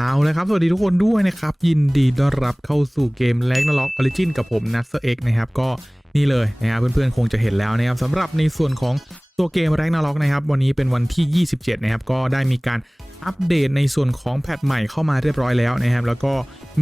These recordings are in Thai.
เอาเลยครับ สวัสดีทุกคนด้วยนะครับ ยินดีต้อนรับเข้าสู่เกมแลกนล็อกออริจินกับผมนัทเซ็กนะครับก็นี่เลยนะครับเพื่อนๆ คงจะเห็นแล้วนะครับสำหรับในส่วนของตัวเกม l a g n a r o k นะครับ วันนี้เป็นวันที่ 27 นะครับ ก็ได้มีการอัปเดตในส่วนของแพทใหม่เข้ามาเรียบร้อยแล้วนะครับ แล้วก็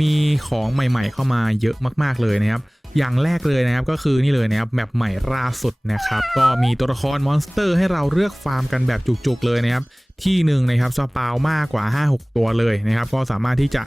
มีของใหม่ๆเข้ามาเยอะมากๆเลยนะครับ อย่างแรกเลยนะครับก็คือนี่เลยนะครับแมปใหม่ล่าสุดนะครับก็มีตัวละครมอนสเตอร์ให้เราเลือกฟาร์มกันแบบจุกๆเลยนะครับที่หนึ่งนะครับสปาวมากกว่า 5-6 ตัวเลยนะครับก็สามารถที่จะ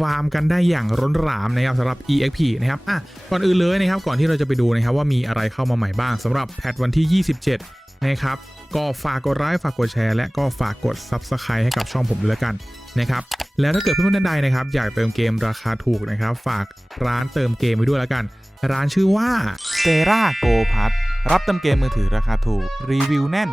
ฟาร์มกันได้อย่างร้นหรามนะครับสำหรับ EXP นะครับอะก่อนอื่นเลยนะครับก่อนที่เราจะไปดูนะครับว่ามีอะไรเข้ามาใหม่บ้างสำหรับแพทวันที่ 27 นะครับก็ฝากกดไลค์ฝากกดแชร์และก็ฝากกด Subscribe ให้กับช่องผมด้วยกันนะครับแล้วถ้าเกิดเพื่อนๆท่านใดนะครับอยากเติมเกมราคาถูกนะครับ ฝากร้านเติมเกมไว้ด้วยแล้วกัน ร้านชื่อว่าสเตราโกพัทรับเติมเกมมือถือราคาถูก รีวิวแน่น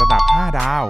ระดับ 5 ดาว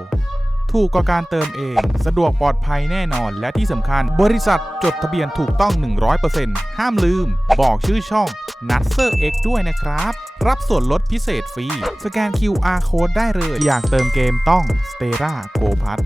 ถูกกว่าการเติมเอง สะดวกปลอดภัยแน่นอน และที่สำคัญ บริษัทจดทะเบียนถูกต้อง 100%ห้ามลืม บอกชื่อช่อง n u t s e r X ด้วยนะครับ รับส่วนลดพิเศษฟรี สแกน QR Code ได้เลย อยากเติมเกมต้องสเตราโกพัท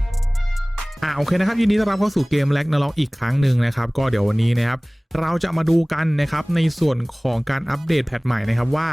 อ่าโอเคนะครับยินดีต้อนรับเข้าสู่เกมแล็กนาล็อกอีกครั้งหนึ่งนะครับก็เดี๋ยววันนี้นะครับเราจะมาดูกันนะครับในส่วนของการอัปเดตแพทใหม่นะครับว่า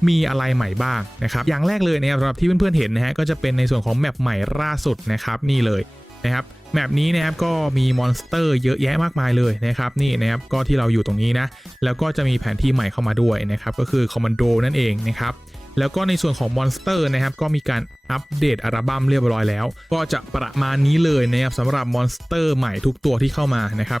มีอะไรใหม่บ้างนะครับอย่างแรกเลยนะครับสำหรับที่เพื่อนๆเห็นนะฮะก็จะเป็นในส่วนของแมปใหม่ล่าสุดนะครับนี่เลยนะครับแมปนี้นะครับก็มีมอนสเตอร์เยอะแยะมากมายเลยนะครับนี่นะครับก็ที่เราอยู่ตรงนี้นะแล้วก็จะมีแผนที่ใหม่เข้ามาด้วยนะครับก็คือคอมมานโดนั่นเองนะครับ แล้วก็ในส่วนของมอนสเตอร์นะครับก็มีการอัปเดตอัลบั้มเรียบร้อยแล้ว ก็จะประมาณนี้เลยนะครับสำหรับมอนสเตอร์ใหม่ทุกตัวที่เข้ามานะครับ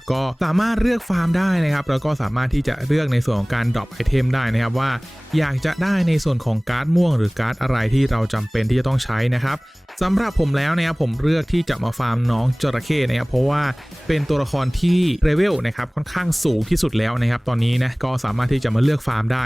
ก็สามารถเลือกฟาร์มได้นะครับแล้วก็สามารถที่จะเลือกในส่วนของการดรอปไอเทมได้นะครับว่า อยากจะได้ในส่วนของการ์ดม่วง หรือการ์ดอะไรที่เราจำเป็นที่จะต้องใช้นะครับสำหรับผมแล้วนะครับผมเลือกที่จะมาฟาร์มน้องจระเข้นะครับเพราะว่าเป็นตัวละครที่เลเวลนะครับค่อนข้างสูงที่สุดแล้วนะครับตอนนี้นะก็สามารถที่จะมาเลือกฟาร์มได้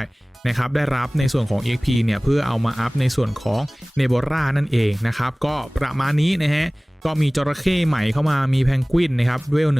นะครับได้รับในส่วนของ EXP เนี่ยเพื่อเอามาอัพในส่วนของเนโบรานั่นเองนะครับก็ประมาณนี้นะฮะก็มีจระเข้ใหม่เข้ามามีแพนกวินนะครับเวล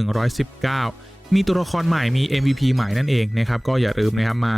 119 มีตัวละครใหม่มี MVP ใหม่นั่นเองนะครับก็อย่าลืมนะครับมา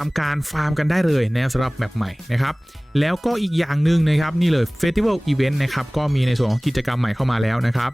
ทำการฟาร์มกันได้เลยนะสำหรับแบบใหม่นะครับแล้วก็อีกอย่างหนึ่งนะครับนี่เลย Festival Event นะครับก็มีในส่วนของกิจกรรมใหม่เข้ามาแล้วนะครับ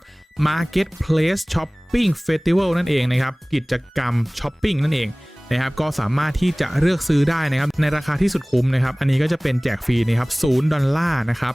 Marketplace Shopping Festival นั่นเองนะครับกิจกรรมช้อปปิ้งนั่นเองนะครับก็สามารถที่จะเลือกซื้อได้นะครับในราคาที่สุดคุ้มนะครับอันนี้ก็จะเป็นแจกฟรีนะครับศูนย์ดอลลาร์นะครับ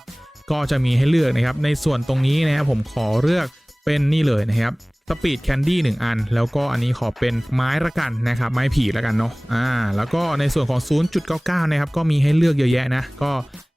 ก็จะมีให้เลือกนะครับในส่วนตรงนี้นะครับผมขอเลือกเป็นนี่เลยนะครับ สปีดแคนดี้หนึ่งอัน แล้วก็อันนี้ขอเป็นไม้ละกันนะครับ ไม้ผีละกันเนาะอ่าแล้วก็ในส่วนของ 0.99 นะครับ ก็มีให้เลือกเยอะแยะนะ ก็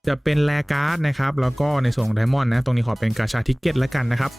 จะเป็นแลการ์ดนะครับ แล้วก็ในส่วนของไดมอนด์นะ ตรงนี้ขอเป็นกาชาทิกเก็ตละกันนะครับ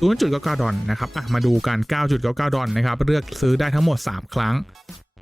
0.99 ดอลนะครับอะมาดูกัน 9.99 ดอลนะครับ เลือกซื้อได้ทั้งหมด 3 ครั้ง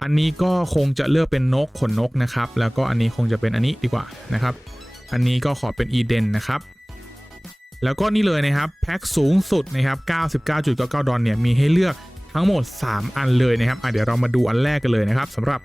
อันนี้ก็คงจะเลือกเป็นนกขนนกนะครับ แล้วก็อันนี้คงจะเป็นอันนี้ดีกว่านะครับ อันนี้ก็ขอเป็นอีเดนนะครับ แล้วก็นี่เลยนะครับแพ็คสูงสุดนะครับ 99.99 ดอลเนี่ยมีให้เลือกทั้งหมด 3 อันเลยนะครับอะเดี๋ยวเรามาดูอันแรกกันเลยนะครับสำหรับ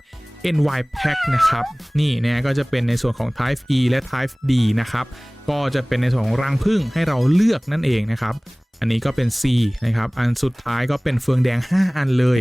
NY Pack นะครับ นี่นะก็จะเป็นในส่วนของ Type E และ Type D นะครับ ก็จะเป็นในส่วนของรังผึ้งให้เราเลือกนั่นเองนะครับ อันนี้ก็เป็น C นะครับ อันสุดท้ายก็เป็นเฟืองแดง 5 อันเลย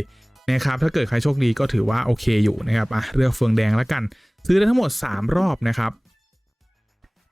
นะครับ ถ้าเกิดใครโชคดีก็ถือว่าโอเคอยู่นะครับอะเลือกเฟืองแดงแล้วกัน ซื้อได้ทั้งหมด 3 รอบนะครับ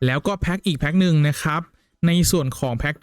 แล้วก็แพ็คอีกแพ็คหนึ่งนะครับ ในส่วนของแพ็ก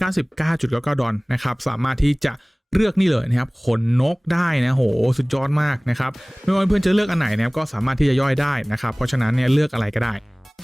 99.99 ดอลนะครับสามารถที่จะเลือกนี่เลยนะครับขนนกได้นะโหสุดยอดมากนะครับไม่ว่าเพื่อนจะเลือกอันไหนนะครับก็สามารถที่จะย่อยได้นะครับเพราะฉะนั้นเนี่ยเลือกอะไรก็ได้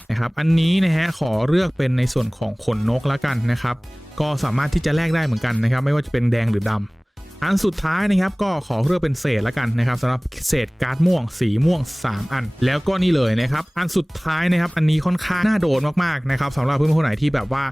นะครับอันนี้นะฮะขอเลือกเป็นในส่วนของขนนกแล้วกันนะครับ ก็สามารถที่จะแลกได้เหมือนกันนะครับ ไม่ว่าจะเป็นแดงหรือดำ อันสุดท้ายนะครับก็ขอเลือกเป็นเศษล้วกันนะครับสำหรับเศษการ์ดม่วง สีม่วง 3 อัน แล้วก็นี่เลยนะครับอันสุดท้ายนะครับอันนี้ค่อนข้างน่าโดนมากๆนะครับสำหรับเพื่อนๆคนไหนที่แบบว่า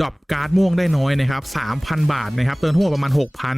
ดรอปการ์ดม่วงได้น้อยนะครับ3,000 บาทนะครับเติมทั้งหมดประมาณ 6,000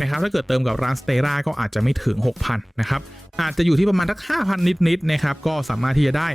นะครับถ้าเกิดเติมกับร้านสเตราก็อาจจะไม่ถึง 6,000 นะครับ อาจจะอยู่ที่ประมาณทัก5,000 นิดๆนะครับ ก็สามารถที่จะได้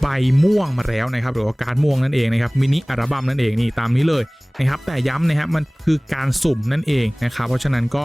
ใบม่วงมาแล้วนะครับหรือว่าการม่วงนั่นเองนะครับมินิอัลบั้มนั่นเองนี่ตามนี้เลยนะครับแต่ย้ำนะครับมันคือการสุ่มนั่นเองนะครับเพราะฉะนั้นก็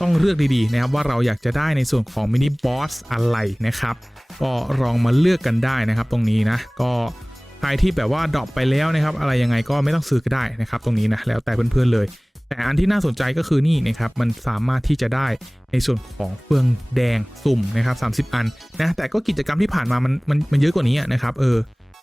ต้องเลือกดีๆนะครับว่าเราอยากจะได้ในส่วนของมินิบอสอะไรนะครับก็ลองมาเลือกกันได้นะครับตรงนี้นะก็ใครที่แบบว่าดรอปไปแล้วนะครับอะไรยังไงก็ไม่ต้องซื้อก็ได้นะครับตรงนี้นะแล้วแต่เพื่อนๆเลย แต่อันที่น่าสนใจก็คือนี่นะครับมันสามารถที่จะได้ในส่วนของเฟืองแดงสุ่มนะครับ30 อันนะแต่ก็กิจกรรมที่ผ่านมามันมันมันเยอะกว่านี้นะครับเออ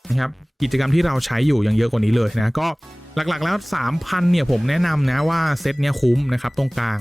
นะครับกิจกรรมที่เราใช้อยู่ยังเยอะกว่านี้เลยนะก็หลักๆแล้ว 3,000เนี่ยผมแนะนำนะว่าเซตเนี้ยคุ้มนะครับตรงกลาง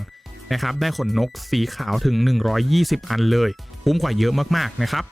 นะครับได้ขนนกสีขาวถึง 120 อันเลย คุ้มกว่าเยอะมากๆนะครับ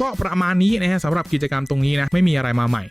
ก็ประมาณนี้นะฮะสำหรับกิจกรรมตรงนี้นะไม่มีอะไรมาใหม่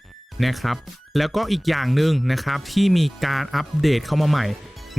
นะครับแล้วก็อีกอย่างหนึ่งนะครับที่มีการอัปเดตเข้ามาใหม่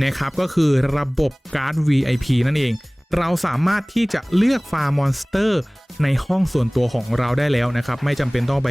นะครับก็คือระบบการ์ด VIP นั่นเอง เราสามารถที่จะเลือกฟาร์มมอนสเตอร์ ในห้องส่วนตัวของเราได้แล้วนะครับ ไม่จำเป็นต้องไป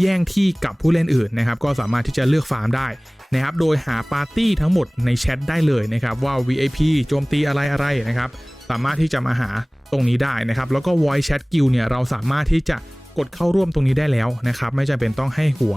แย่งที่กับผู้เล่นอื่นนะครับ ก็สามารถที่จะเลือกฟาร์มได้นะครับ โดยหาปาร์ตี้ทั้งหมดในแชทได้เลยนะครับ ว่า VIP โจมตีอะไรอะไรนะครับ สามารถที่จะมาหาตรงนี้ได้นะครับ แล้วก็ voice chat guild เนี่ยเราสามารถที่จะกดเข้าร่วมตรงนี้ได้แล้วนะครับ ไม่จำเป็นต้องให้หัว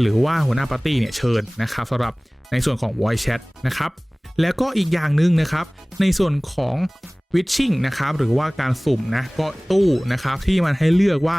หรือว่าหัวหน้าปาร์ตี้เนี่ยเชิญนะครับสำหรับในส่วนของ voice chat นะครับ แล้วก็อีกอย่างหนึ่งนะครับ ในส่วนของ witching นะครับหรือว่าการสุ่มนะก็ตู้นะครับที่มันให้เลือกว่า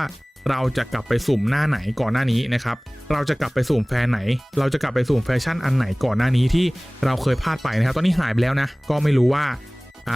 เราจะกลับไปสุ่มหน้าไหนก่อนหน้านี้นะครับ เราจะกลับไปสุ่มแฟนไหน เราจะกลับไปสุ่มแฟชั่นอันไหนก่อนหน้านี้ที่เราเคยพลาดไปนะครับ ตอนนี้หายไปแล้วนะ ก็ไม่รู้ว่า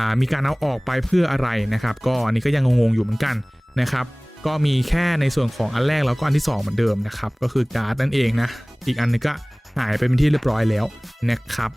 ามีการเอาออกไปเพื่ออะไรนะครับ ก็อันนี้ก็ยังงงๆอยู่เหมือนกันนะครับ ก็มีแค่ในส่วนของอันแรกแล้วก็อันที่สองเหมือนเดิมนะครับ ก็คือการ์ดนั่นเองนะ อีกอันนึงก็หายไปเป็นที่เรียบร้อยแล้วนะครับ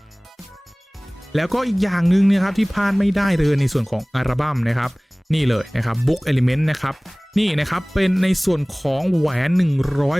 แล้วก็อีกอย่างหนึ่งนะครับที่พลาดไม่ได้เลยในส่วนของอัลบั้มนะครับ นี่เลยนะครับ Book Element นะครับ นี่นะครับเป็นในส่วนของแหวน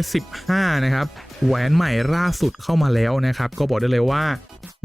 115 นะครับ แหวนใหม่ล่าสุดเข้ามาแล้วนะครับ ก็บอกได้เลยว่า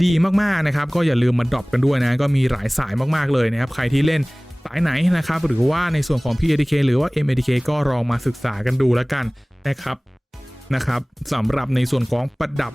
ดีมากๆนะครับ ก็อย่าลืมมาดรอปกันด้วยนะ ก็มีหลายสายมากๆเลยนะครับ ใครที่เล่นสายไหนนะครับ หรือว่าในส่วนของ PADK หรือว่า MADK ก็ลองมาศึกษากันดูแล้วกันนะครับ นะครับสำหรับในส่วนของประดับ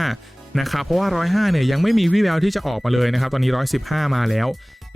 115 นะครับเพราะว่า 105 เนี่ยยังไม่มีวิแววที่จะออกมาเลยนะครับ ตอนนี้ 115 มาแล้ว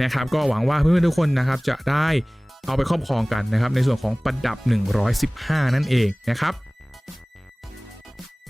นะครับ ก็หวังว่าเพื่อนๆทุกคนนะครับจะได้เอาไปครอบครองกันนะครับในส่วนของประดับ 115 นั่นเองนะครับ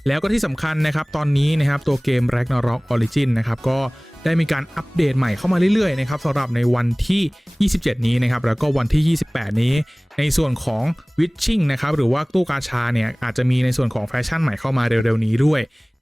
แล้วก็ที่สำคัญนะครับตอนนี้นะครับตัวเกม Ragnarok Origin นะครับก็ได้มีการอัปเดตใหม่เข้ามาเรื่อยๆนะครับสำหรับในวันที่ 27 นี้นะครับแล้วก็วันที่ 28 นี้ ในส่วนของ Witching นะครับหรือว่าตู้กาชาเนี่ยอาจจะมีในส่วนของแฟชั่นใหม่เข้ามาเร็วๆนี้ด้วย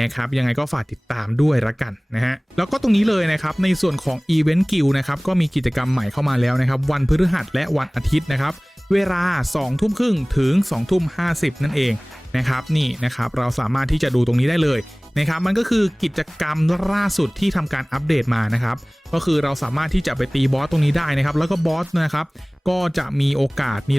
นะครับยังไงก็ฝากติดตามด้วยละกันนะฮะแล้วก็ตรงนี้เลยนะครับในส่วนของ Event Guild นะครับก็มีกิจกรรมใหม่เข้ามาแล้วนะครับวันพฤหัสและวันอาทิตย์นะครับ เวลา 2 ทุ่มครึ่งถึง 2 ทุ่ม 50 นั่นเองนะครับนี่นะครับเราสามารถที่จะดูตรงนี้ได้เลยนะครับมันก็คือกิจกรรมล่าสุดที่ทำการอัปเดตมานะครับก็คือเราสามารถที่จะไปตีบอสตรงนี้ได้นะครับแล้วก็บอสนะครับก็จะมีโอกาสนี่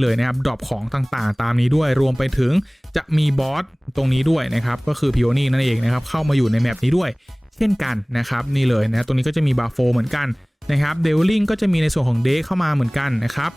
เลยนะครับดรอปของต่างๆ ตามนี้ด้วยรวมไปถึงจะมีบอสตรงนี้ด้วยนะครับก็คือพิโอนี่นั่นเองนะครับเข้ามาอยู่ในแมปนี้ด้วย เช่นกันนะครับนี่เลยนะตรงนี้ก็จะมีบาโฟเหมือนกันนะครับเดลลิงก็จะมีในส่วนของเดเข้ามาเหมือนกันนะครับ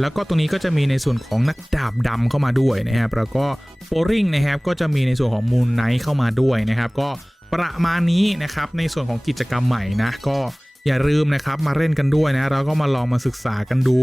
แล้วก็ตรงนี้ก็จะมีในส่วนของนักดาบดำเข้ามาด้วยนะครับแล้วก็โฟริงนะครับก็จะมีในส่วนของมูนไนท์เข้ามาด้วยนะครับ ก็ประมาณนี้นะครับในส่วนของกิจกรรมใหม่นะก็อย่าลืมนะครับมาเล่นกันด้วยนะเราก็มาลองมาศึกษากันดู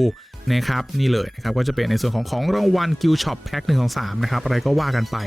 นะครับนี่เลยนะครับก็จะเป็นในส่วนของของรางวัลกิลช็อปแพ็คหนึ่งของสามนะครับอะไรก็ว่ากันไป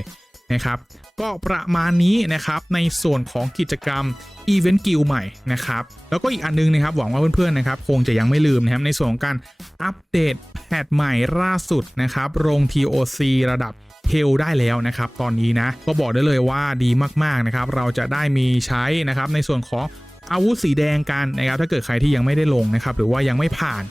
นะครับ ก็ประมาณนี้นะครับในส่วนของกิจกรรมอีเวนต์กิลใหม่นะครับ แล้วก็อีกอันนึงนะครับ หวังว่าเพื่อนๆนะครับ คงจะยังไม่ลืมนะครับ ในส่วนของการอัปเดตแพทใหม่ล่าสุดนะครับลง TOC ระดับเฮลได้แล้วนะครับ ตอนนี้นะ ก็บอกได้เลยว่าดีมากๆนะครับ เราจะได้มีใช้นะครับ ในส่วนของอาวุธสีแดงกันนะครับ ถ้าเกิดใครที่ยังไม่ได้ลงนะครับ หรือว่ายังไม่ผ่าน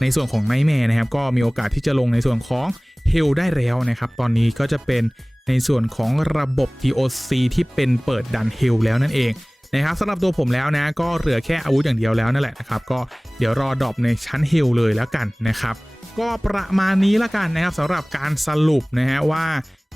ในส่วนของไนแมร์นะครับ ก็มีโอกาสที่จะลงในส่วนของเฮลได้แล้วนะครับ ตอนนี้ก็จะเป็น ในส่วนของระบบ TOC ที่เป็นเปิดดันเฮลแล้วนั่นเองนะครับสำหรับตัวผมแล้วนะก็เหลือแค่อาวุธอย่างเดียวแล้วนั่นแหละนะครับก็เดี๋ยวรอดรอปในชั้นเฮลเลยแล้วกันนะครับก็ประมาณนี้ละกันนะครับสำหรับการสรุปนะฮะว่า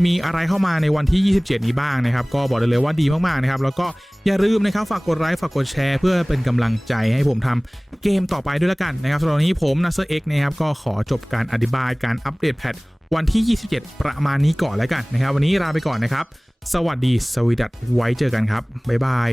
มีอะไรเข้ามาในวันที่ 27 นี้บ้างนะครับ ก็บอกได้เลยว่าดีมากๆนะครับ แล้วก็อย่าลืมนะครับฝากกดไลค์ฝากกดแชร์เพื่อเป็นกำลังใจให้ผมทำเกมต่อไปด้วยละกันนะครับสำหรับนี้ผมนัสเซอร์เอ็กนะครับก็ขอจบการอธิบายการอัปเดตแพท วันที่ 27 ประมาณนี้ก่อนแล้วกันนะครับ วันนี้ลาไปก่อนนะครับ สวัสดีสวีดัตไว้เจอกันครับบ๊ายบาย